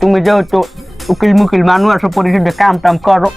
তুমি যেহেতু উকিল মুকিল মানুষ আছো পরিষদে কাম টাম করো।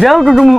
যেহেতু তুমি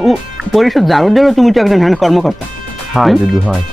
পরিষদ জানো দিলে তুমি তো একজন হ্যান্ড কর্মকর্তা। হয় দুদু হয়।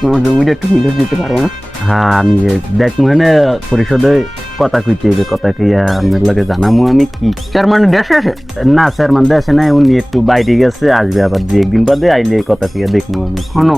তোমার জমিটা একটু মিলে দিতে পারো না? হ্যাঁ আমি দেখ মানে পরিষদে কথা কইতে হবে কথা কইয়া আপনার লগে জানামু আমি কি। চেয়ারম্যান দেশে আসে না স্যার মানে দেশে নাই উনি একটু বাইরে গেছে আসবে আবার দু একদিন বাদে আইলে কথা কইয়া দেখব আমি। শোনো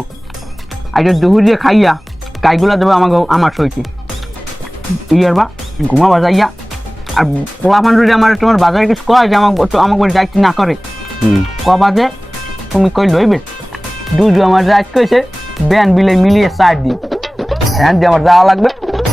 আজকে দুপুর দিয়ে খাইয়া কাইগুলা দেবে আমাকে আমার সইতে। ইয়ার বা ঘুমাবা যাইয়া। আর পোলাপান যদি আমার তোমার বাজারে কিছু কয় যে আমার আমাকে বলে যাইতে না করে কবা যে তুমি কই লইবে? দুজু আমার যাইতে কইছে ব্যান বিলে মিলিয়ে সাইড দিই হ্যাঁ যে আমার যাওয়া লাগবে।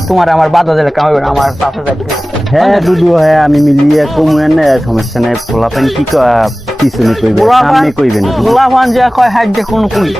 তোমার আমার বাদ দিলে কামাবে না আমার পাশে যাইতে হ্যাঁ দুদু হ্যাঁ আমি মিলিয়ে কমু এনে সমস্যা নাই। পোলাপান কি ক- পিছনে কইবে সামনে কইবে না। পোলাপান যে কয় যে কোনো কই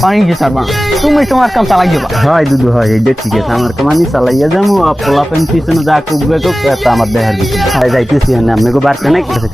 পানি যে তারবা তুমি তোমার কাম চালাই যাবা। হয় দুদু হয় এটা ঠিক আছে। আমার কাম আমি চালাইয়া যাব আর পোলাপান পিছনে যা কুকবে কুক তা আমার দেহার বিষয় যাইতেছি আপনি গো বাড়তে নাই কাছে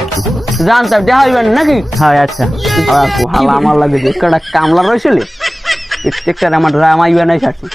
জানতাম দেখা হইবেন নাকি? হয় আচ্ছা। হালা আমার লাগে যে কামলা রয়েছিল একটা আমার রামাইবা নাই ছাড়ছি